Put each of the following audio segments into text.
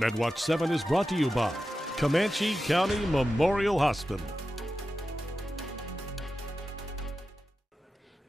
MedWatch 7 is brought to you by Comanche County Memorial Hospital.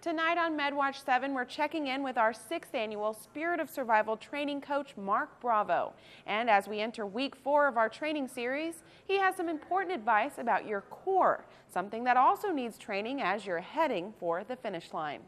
Tonight on MedWatch 7, we're checking in with our sixth annual Spirit of Survival training coach, Mark Bravo. And as we enter week four of our training series, he has some important advice about your core, something that also needs training as you're heading for the finish line.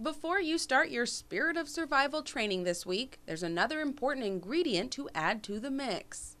Before you start your Spirit of Survival training this week, there's another important ingredient to add to the mix.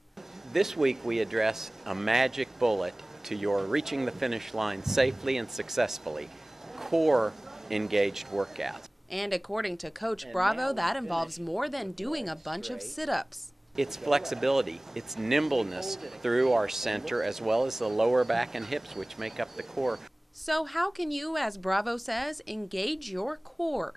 This week we address a magic bullet to your reaching the finish line safely and successfully core engaged workouts. And according to Coach Bravo, that involves more than doing a bunch of sit ups. It's flexibility, it's nimbleness through our center as well as the lower back and hips, which make up the core. So, how can you, as Bravo says, engage your core?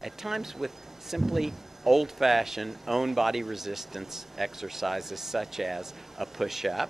At times, with simply old fashioned own body resistance exercises, such as a push up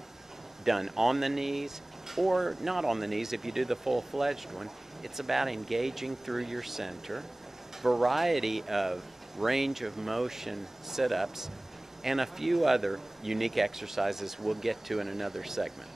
done on the knees or not on the knees if you do the full fledged one. It's about engaging through your center, variety of range of motion sit ups, and a few other unique exercises we'll get to in another segment.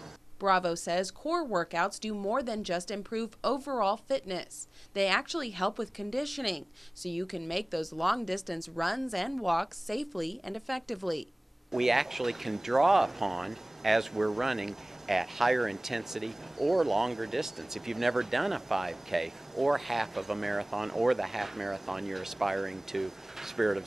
Bravo says core workouts do more than just improve overall fitness. They actually help with conditioning, so you can make those long distance runs and walks safely and effectively. We actually can draw upon as we're running at higher intensity or longer distance. If you've never done a 5K or half of a marathon or the half marathon you're aspiring to, Spirit of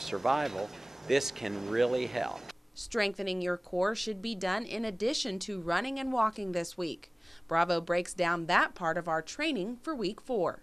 Survival, this can really help. Strengthening your core should be done in addition to running and walking this week. Bravo breaks down that part of our training for week four.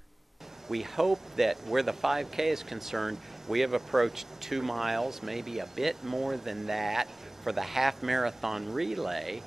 We hope that where the 5K is concerned, we have approached two miles, maybe a bit more than that for the half marathon relay.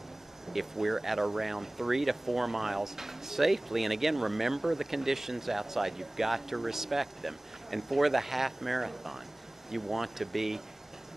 If we're at around three to four miles safely, and again, remember the conditions outside, you've got to respect them. And for the half marathon, you want to be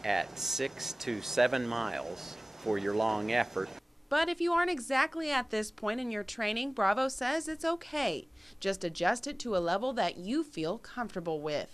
at six to seven miles for your long effort. But if you aren't exactly at this point in your training, Bravo says it's okay. Just adjust it to a level that you feel comfortable with.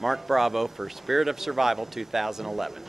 Mark Bravo for Spirit of Survival 2011.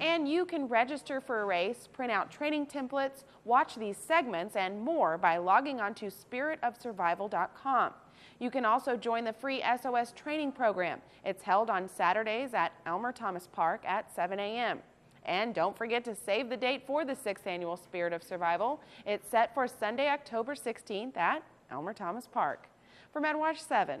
And you can register for a race, print out training templates, watch these segments, and more by logging on to spiritofsurvival.com. You can also join the free SOS training program. It's held on Saturdays at Elmer Thomas Park at 7 a.m. And don't forget to save the date for the 6th annual Spirit of Survival. It's set for Sunday, October 16th at Elmer Thomas Park. For MedWatch 7,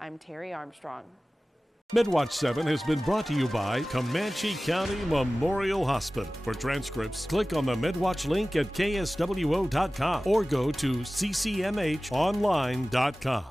I'm Terry Armstrong. MedWatch 7 has been brought to you by Comanche County Memorial Hospital. For transcripts, click on the MedWatch link at kswo.com or go to ccmhonline.com.